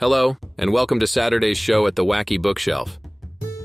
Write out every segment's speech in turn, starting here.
Hello, and welcome to Saturday's show at the Wacky Bookshelf.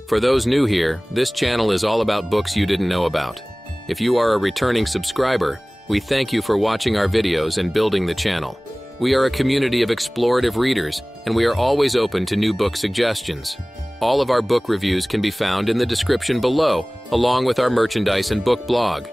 For those new here, this channel is all about books you didn't know about. If you are a returning subscriber, we thank you for watching our videos and building the channel. We are a community of explorative readers, and we are always open to new book suggestions. All of our book reviews can be found in the description below, along with our merchandise and book blog.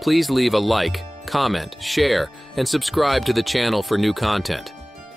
Please leave a like, comment, share, and subscribe to the channel for new content.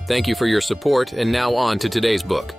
Thank you for your support, and now on to today's book.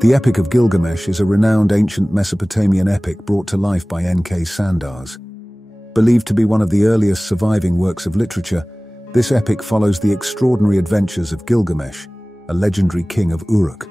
The Epic of Gilgamesh is a renowned ancient Mesopotamian epic brought to life by N.K. Sandars. Believed to be one of the earliest surviving works of literature, this epic follows the extraordinary adventures of Gilgamesh, a legendary king of Uruk.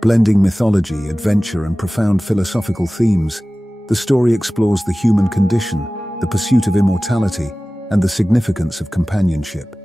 Blending mythology, adventure, and profound philosophical themes, the story explores the human condition, the pursuit of immortality, and the significance of companionship.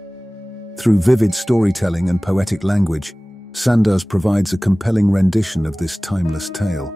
Through vivid storytelling and poetic language, Sandars provides a compelling rendition of this timeless tale.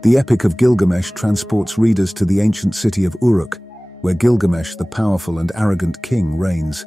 The Epic of Gilgamesh transports readers to the ancient city of Uruk, where Gilgamesh, the powerful and arrogant king, reigns.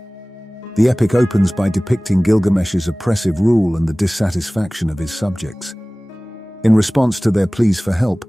The epic opens by depicting Gilgamesh's oppressive rule and the dissatisfaction of his subjects. In response to their pleas for help,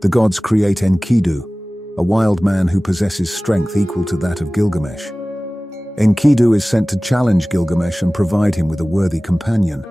the gods create Enkidu, a wild man who possesses strength equal to that of Gilgamesh. Enkidu is sent to challenge Gilgamesh and provide him with a worthy companion.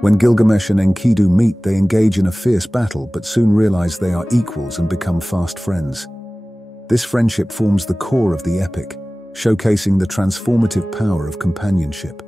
When Gilgamesh and Enkidu meet, they engage in a fierce battle but soon realize they are equals and become fast friends. This friendship forms the core of the epic, showcasing the transformative power of companionship.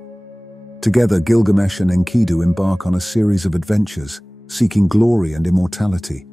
Together, Gilgamesh and Enkidu embark on a series of adventures, seeking glory and immortality.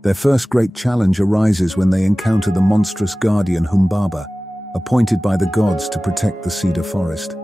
Their first great challenge arises when they encounter the monstrous guardian Humbaba, appointed by the gods to protect the cedar forest.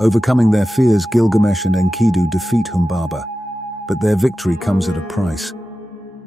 Overcoming their fears, Gilgamesh and Enkidu defeat Humbaba, but their victory comes at a price.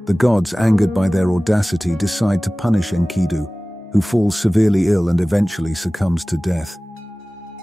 The gods, angered by their audacity, decide to punish Enkidu, who falls severely ill and eventually succumbs to death.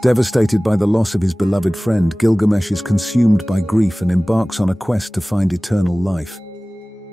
Devastated by the loss of his beloved friend, Gilgamesh is consumed by grief and embarks on a quest to find eternal life.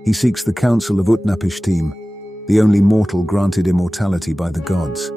He seeks the counsel of Utnapishtim, the only mortal granted immortality by the gods.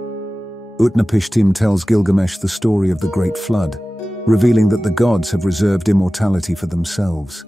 Utnapishtim tells Gilgamesh the story of the Great Flood, revealing that the gods have reserved immortality for themselves.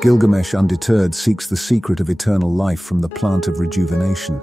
Gilgamesh, undeterred, seeks the secret of eternal life from the plant of rejuvenation.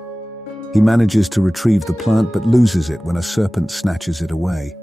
He manages to retrieve the plant but loses it when a serpent snatches it away.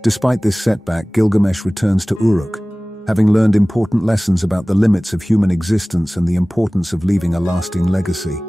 Despite this setback, Gilgamesh returns to Uruk, having learned important lessons about the limits of human existence and the importance of leaving a lasting legacy.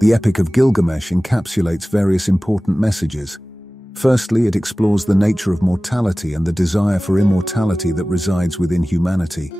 The Epic of Gilgamesh encapsulates various important messages. Firstly, it explores the nature of mortality and the desire for immortality that resides within humanity.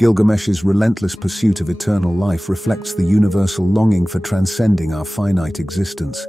Gilgamesh's relentless pursuit of eternal life reflects the universal longing for transcending our finite existence.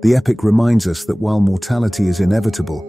The epic reminds us that while mortality is inevitable,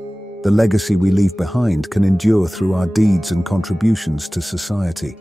the legacy we leave behind can endure through our deeds and contributions to society.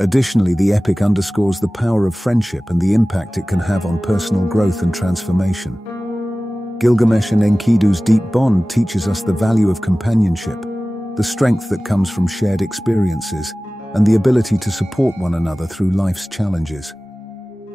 Additionally, the epic underscores the power of friendship and the impact it can have on personal growth and transformation. Gilgamesh and Enkidu's deep bond teaches us the value of companionship, the strength that comes from shared experiences, and the ability to support one another through life's challenges.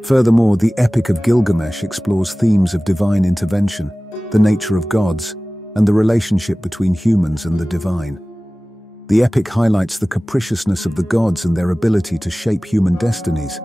Furthermore, the Epic of Gilgamesh explores themes of divine intervention, the nature of gods, and the relationship between humans and the divine. The epic highlights the capriciousness of the gods and their ability to shape human destinies.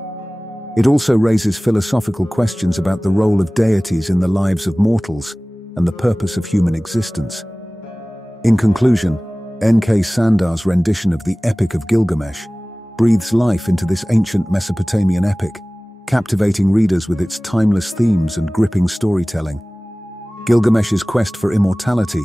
It also raises philosophical questions about the role of deities in the lives of mortals and the purpose of human existence. In conclusion, N.K. Sandars' rendition of the Epic of Gilgamesh breathes life into this ancient Mesopotamian epic, captivating readers with its timeless themes and gripping storytelling. Gilgamesh's quest for immortality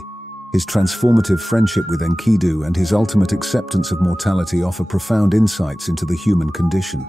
his transformative friendship with Enkidu and his ultimate acceptance of mortality offer profound insights into the human condition.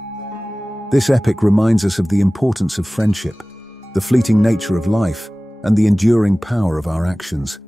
This epic reminds us of the importance of friendship, the fleeting nature of life, and the enduring power of our actions.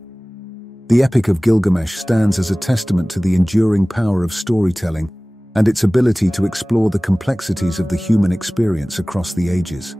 The Epic of Gilgamesh stands as a testament to the enduring power of storytelling and its ability to explore the complexities of the human experience across the ages.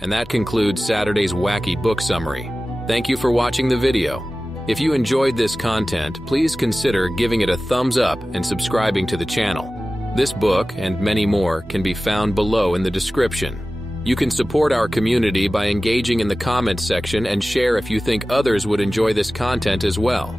And that concludes Saturday's wacky book summary. Thank you for watching the video. If you enjoyed this content, please consider giving it a thumbs up and subscribing to the channel. This book and many more can be found below in the description. You can support our community by engaging in the comments section and share if you think others would enjoy this content as well.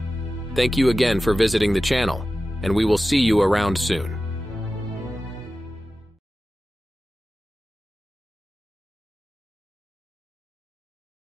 Thank you again for visiting the channel, and we will see you around soon.